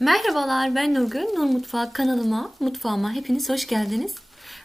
Merhabalar ben Nurgül. Nur Mutfağı kanalıma, mutfağıma hepiniz hoş geldiniz.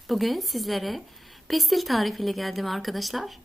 Bugün sizlere pestil tarifiyle geldim arkadaşlar.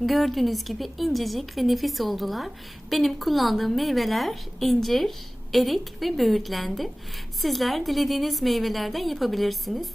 Gördüğünüz gibi incecik ve nefis oldular. Benim kullandığım meyveler incir, erik ve böğürtlendi. Sizler dilediğiniz meyvelerden yapabilirsiniz.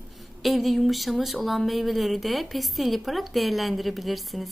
Evde yumuşamış olan meyveleri de pestil yaparak değerlendirebilirsiniz.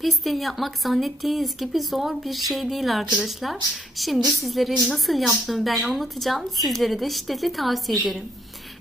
Pestil yapmak zannettiğiniz gibi zor bir şey değil arkadaşlar. Şimdi sizlere nasıl yaptığımı ben anlatacağım. Sizlere de şiddetli tavsiye ederim.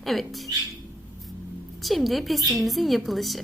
Evet. Şimdi pestilimizin yapılışı.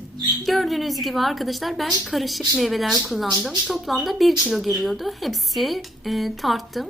Gördüğünüz gibi arkadaşlar ben karışık meyveler kullandım. Toplamda 1 kilo geliyordu. Hepsi e, tarttım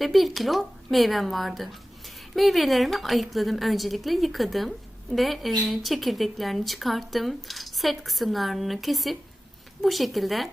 ve 1 kilo meyvem vardı. Meyvelerimi ayıkladım öncelikle yıkadım ve e, çekirdeklerini çıkarttım. Set kısımlarını kesip bu şekilde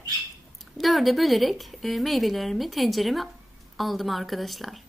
dörde bölerek e, meyvelerimi tencereme aldım arkadaşlar.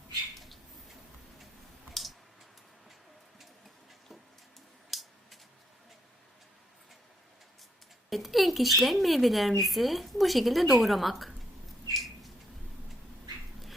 Evet, ilk işlem meyvelerimizi bu şekilde doğramak.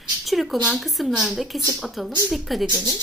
Çürük olan kısımlarını da kesip atalım. Dikkat edelim.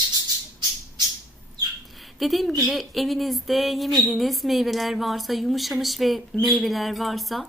Dediğim gibi evinizde yemediğiniz meyveler varsa, yumuşamış ve meyveler varsa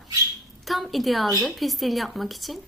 tam idealdir pestil yapmak için.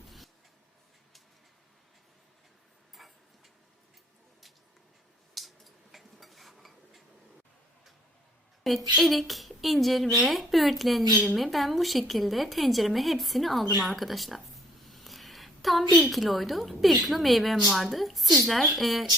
Evet, erik, incir ve böğürtlenlerimi ben bu şekilde tencereme hepsini aldım arkadaşlar. Tam 1 kiloydu. 1 kilo meyvem vardı. Sizler e,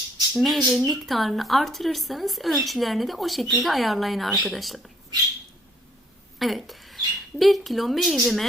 meyve miktarını artırırsanız ölçülerini de o şekilde ayarlayın arkadaşlar. Evet. 1 kilo meyveme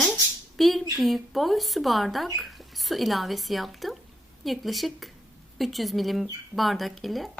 bir büyük boy su bardak su ilavesi yaptım. Yaklaşık 300 milim bardak ile.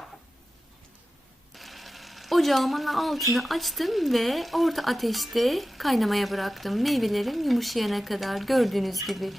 Ocağımın altını açtım ve orta ateşte kaynamaya bıraktım. Meyvelerim yumuşayana kadar gördüğünüz gibi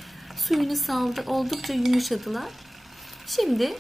suyunu saldı. Oldukça yumuşadılar. Şimdi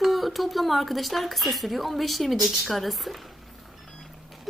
bu toplam arkadaşlar kısa sürüyor. 15-20 dakika arası.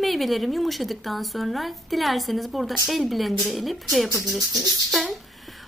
Meyvelerim yumuşadıktan sonra dilerseniz burada el blender'a ile püre yapabilirsiniz. Ben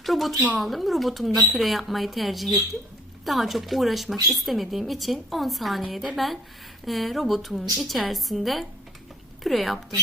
robotumu aldım. Robotumda püre yapmayı tercih ettim. Daha çok uğraşmak istemediğim için 10 saniyede ben e, robotumun içerisinde püre yaptım.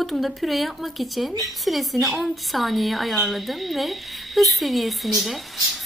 Robotumda püre yapmak için süresini 10 saniyeye ayarladım ve hız seviyesini de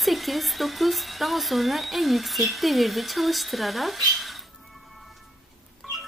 8-9 daha sonra en yüksek devirde çalıştırarak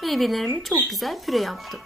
meyvelerimi çok güzel püre yaptım.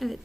Evet.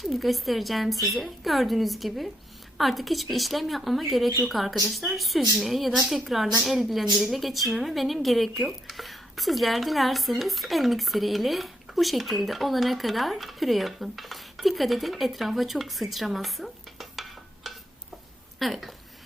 Şimdi göstereceğim size. Gördüğünüz gibi artık hiçbir işlem yapmama gerek yok arkadaşlar. Süzmeye ya da tekrardan el blender ile geçirmeme benim gerek yok. Sizler dilerseniz el mikseri ile bu şekilde olana kadar püre yapın. Dikkat edin etrafa çok sıçramasın. Evet.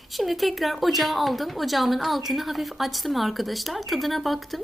Şimdi tekrar ocağa aldım. Ocağımın altını hafif açtım arkadaşlar. Tadına baktım.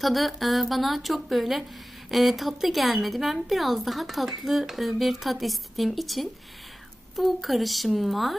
Tadı e, bana çok böyle e, tatlı gelmedi. Ben biraz daha tatlı e, bir tat istediğim için bu karışıma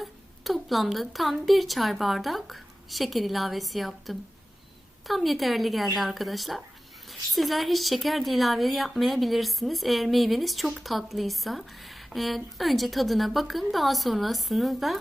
toplamda tam bir çay bardak şeker ilavesi yaptım. Tam yeterli geldi arkadaşlar. Sizler hiç şeker de ilave yapmayabilirsiniz. Eğer meyveniz çok tatlıysa e, önce tadına bakın. Daha sonrasını da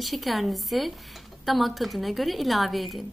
şekerinizi damak tadına göre ilave edin.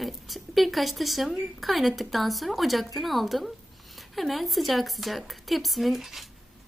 Evet, birkaç taşım kaynattıktan sonra ocaktan aldım. Hemen sıcak sıcak tepsimin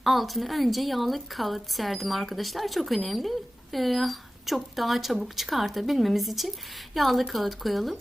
altına önce yağlı kağıt serdim arkadaşlar. Çok önemli. Ee, çok daha çabuk çıkartabilmemiz için yağlı kağıt koyalım.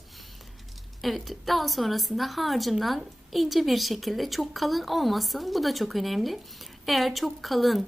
Evet, daha sonrasında harcımdan ince bir şekilde çok kalın olmasın. Bu da çok önemli. Eğer çok kalın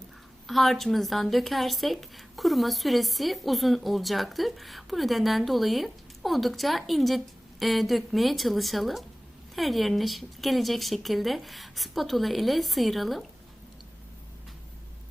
harcımızdan dökersek kuruma süresi uzun olacaktır. Bu nedenden dolayı oldukça ince e, dökmeye çalışalım. Her yerine gelecek şekilde spatula ile sıyıralım.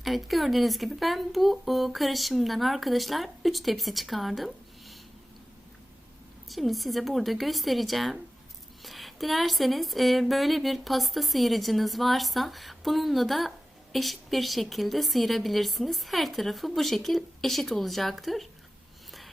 Evet gördüğünüz gibi ben bu karışımdan arkadaşlar 3 tepsi çıkardım. Şimdi size burada göstereceğim. Dilerseniz e, böyle bir pasta sıyırıcınız varsa bununla da eşit bir şekilde sıyırabilirsiniz. Her tarafı bu şekil eşit olacaktır.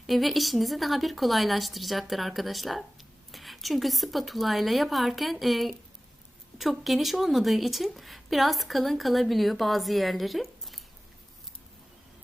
E, ve işinizi daha bir kolaylaştıracaktır arkadaşlar. Çünkü spatula ile yaparken e, çok geniş olmadığı için biraz kalın kalabiliyor bazı yerleri.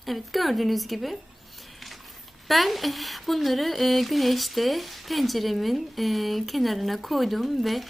Evet gördüğünüz gibi ben e, bunları e, güneşte penceremin e, kenarına koydum ve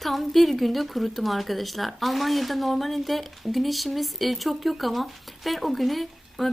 tam bir günde kuruttum arkadaşlar. Almanya'da normalde güneşimiz çok yok ama ben o günü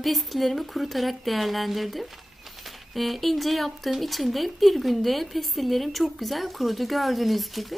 pestillerimi kurutarak değerlendirdim. İnce yaptığım için de bir günde pestillerim çok güzel kurudu gördüğünüz gibi.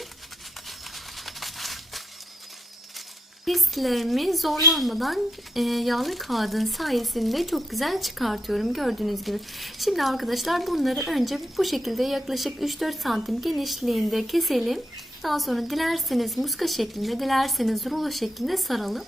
Pistlerimi zorlanmadan e, yağlı kağıdın sayesinde çok güzel çıkartıyorum gördüğünüz gibi. Şimdi arkadaşlar bunları önce bu şekilde yaklaşık 3-4 santim genişliğinde keselim. Daha sonra dilerseniz muska şeklinde dilerseniz rulo şeklinde saralım.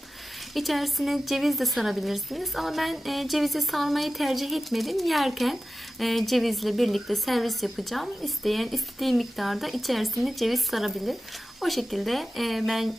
İçerisine ceviz de sarabilirsiniz ama ben e, cevizi sarmayı tercih etmedim. Yerken e, cevizle birlikte servis yapacağım. İsteyen istediği miktarda içerisine ceviz sarabilir. O şekilde e, ben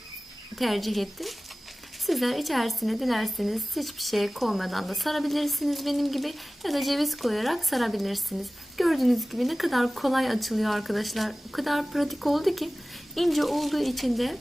tercih ettim. Sizler içerisine dilerseniz hiçbir şey koymadan da sarabilirsiniz benim gibi ya da ceviz koyarak sarabilirsiniz. Gördüğünüz gibi ne kadar kolay açılıyor arkadaşlar. O kadar pratik oldu ki ince olduğu için de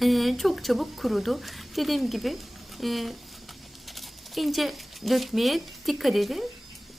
e, çok çabuk kurudu. Dediğim gibi e, ince dökmeye dikkat edin.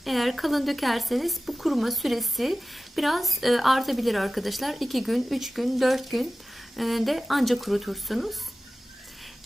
Eğer kalın dökerseniz bu kuruma süresi biraz e, artabilir arkadaşlar. 2 gün, 3 gün, 4 gün de anca kurutursunuz.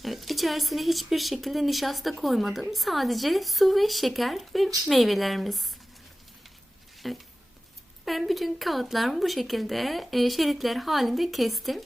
Evet, içerisine hiçbir şekilde nişasta koymadım. Sadece su ve şeker ve meyvelerimiz. Ben bütün kağıtlarımı bu şekilde e, şeritler halinde kestim.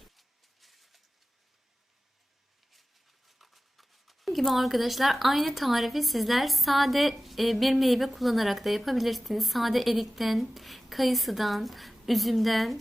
gibi arkadaşlar aynı tarifi sizler sade e, bir meyve kullanarak da yapabilirsiniz. Sade erikten, kayısıdan, üzümden,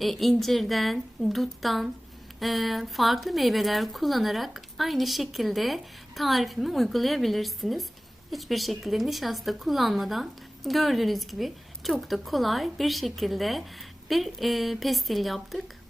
e, incirden, duttan e, farklı meyveler kullanarak aynı şekilde tarifimi uygulayabilirsiniz. Hiçbir şekilde nişasta kullanmadan gördüğünüz gibi çok da kolay bir şekilde bir e, pestil yaptık.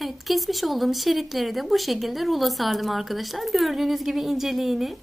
Evet kesmiş olduğum şeritleri de bu şekilde rulo sardım arkadaşlar. Gördüğünüz gibi inceliğini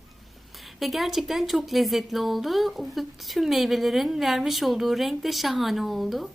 ve gerçekten çok lezzetli oldu. Tüm meyvelerin vermiş olduğu renk de şahane oldu.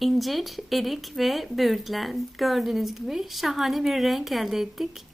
İncir, erik ve böğürtlen. Gördüğünüz gibi şahane bir renk elde ettik.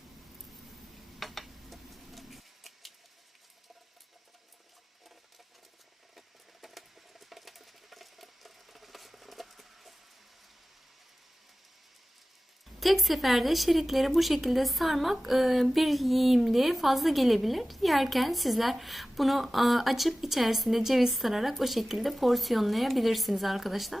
Seferde şeritleri bu şekilde sarmak e, bir yiyimliğe fazla gelebilir. Yerken sizler bunu açıp içerisinde ceviz sararak o şekilde porsiyonlayabilirsiniz arkadaşlar.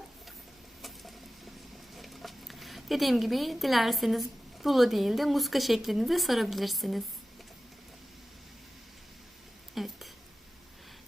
Dediğim gibi dilerseniz rulo değil de muska şeklinde sarabilirsiniz. Evet.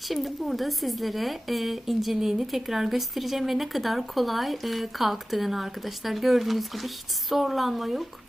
Şimdi burada sizlere e, inceliğini tekrar göstereceğim ve ne kadar kolay e, kalktığını arkadaşlar. Gördüğünüz gibi hiç zorlanma yok.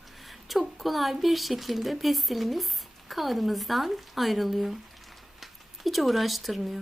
Çok kolay bir şekilde pestilimiz kağıdımızdan ayrılıyor. Hiç uğraştırmıyor.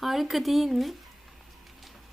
Harika değil mi?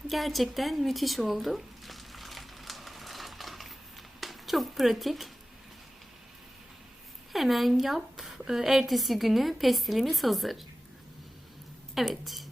Gerçekten müthiş oldu. Çok pratik. Hemen yap. E, ertesi günü pestilimiz hazır. Evet.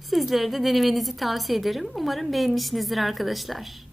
Sizlere de denemenizi tavsiye ederim. Umarım beğenmişsinizdir arkadaşlar.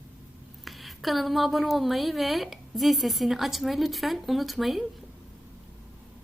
Kanalıma abone olmayı ve zil sesini açmayı lütfen unutmayın.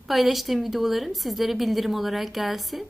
Paylaştığım videolarım sizlere bildirim olarak gelsin.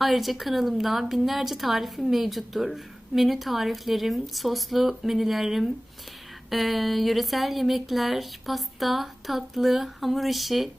Ayrıca kanalımda binlerce tarifim mevcuttur. Menü tariflerim, soslu menülerim, e, yöresel yemekler, pasta, tatlı, hamur işi,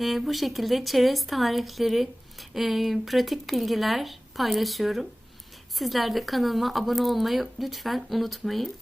e, bu şekilde çerez tarifleri, e, pratik bilgiler paylaşıyorum. Sizler de kanalıma abone olmayı lütfen unutmayın.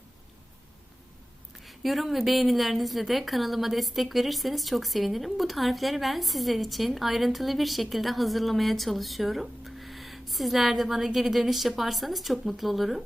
Yorum ve beğenilerinizle de kanalıma destek verirseniz çok sevinirim. Bu tarifleri ben sizler için ayrıntılı bir şekilde hazırlamaya çalışıyorum. Sizler de bana geri dönüş yaparsanız çok mutlu olurum.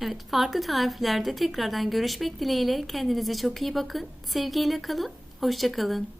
Evet, farklı tariflerde tekrardan görüşmek dileğiyle. Kendinize çok iyi bakın. Sevgiyle kalın. Hoşçakalın.